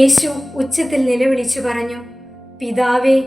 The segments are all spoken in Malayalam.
യേശു ഉച്ചത്തിൽ നിലവിളിച്ചു പറഞ്ഞു പിതാവേ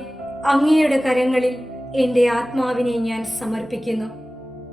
അങ്ങയുടെ കരങ്ങളിൽ എന്റെ ആത്മാവിനെ ഞാൻ സമർപ്പിക്കുന്നു.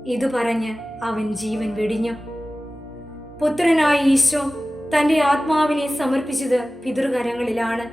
ഇത് പറഞ്ഞ് അവൻ ജീവൻ വെടിഞ്ഞു. പുത്രനായ ഈശോ തന്റെ ആത്മാവിനെ സമർപ്പിച്ചത് പിതൃകരങ്ങളിലാണ്.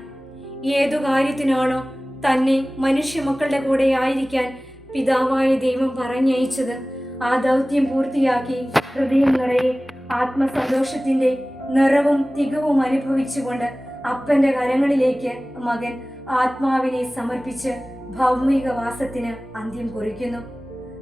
ഏതു കാര്യത്തിനാണോ തന്നെ മനുഷ്യമക്കളുടെ കൂടെ ആയിരിക്കാൻ പിതാവായ ദൈവം പറഞ്ഞയച്ചത് ആ ദൗത്യം പൂർത്തിയാക്കി ഹൃദയം നിറയെ ആത്മസന്തോഷത്തിന്റെ നിറവും തികവും അനുഭവിച്ചുകൊണ്ട് അപ്പന്റെ കരങ്ങളിലേക്ക് മകൻ ആത്മാവിനെ സമർപ്പിച്ച് ഭൗമിക വാസത്തിന് അന്ത്യം കുറിക്കുന്നു.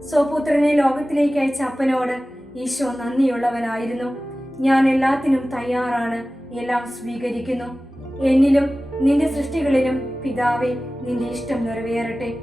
സ്വപുത്രനെ ലോകത്തിലേക്ക് അയച്ച അപ്പനോട് ഈശോ നന്ദിയുള്ളവനായിരുന്നു. ഞാൻ എല്ലാത്തിനും തയ്യാറാണ് എല്ലാം സ്വീകരിക്കുന്നു. എന്നിലും നിന്റെ സൃഷ്ടികളിലും പിതാവെ നിന്റെ ഇഷ്ടം നിറവേറട്ടെ.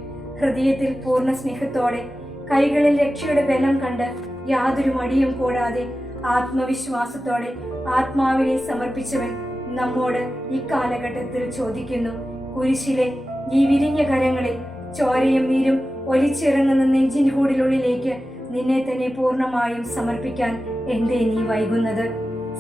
ഹൃദയത്തിൽ പൂർണ സ്നേഹത്തോടെ കൈകളിൽ രക്ഷയുടെ ബലം കണ്ട് യാതൊരു മടിയും കൂടാതെ ആത്മവിശ്വാസത്തോടെ ആത്മാവിനെ സമർപ്പിച്ചവൻ നമ്മോട് ഈ കാലഘട്ടത്തിൽ ചോദിക്കുന്നു. കുരിശിലെ ഈ വിരിഞ്ഞ കരങ്ങളിൽ ചോരയും നീരും ഒലിച്ചിറങ്ങുന്ന നെഞ്ചിൻ കൂടിലുള്ളിലേക്ക് നിന്നെ തന്നെ പൂർണമായും സമർപ്പിക്കാൻ എന്തേ നീ വൈകുന്നത്?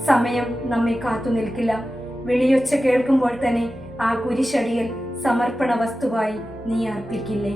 സമയം നമ്മെ കാത്തു നിൽക്കില്ല. വിളിയൊച്ച കേൾക്കുമ്പോൾ തന്നെ ആ കുരിശടിയിൽ സമർപ്പണ വസ്തുവായി നീ അർപ്പിക്കില്ലേ?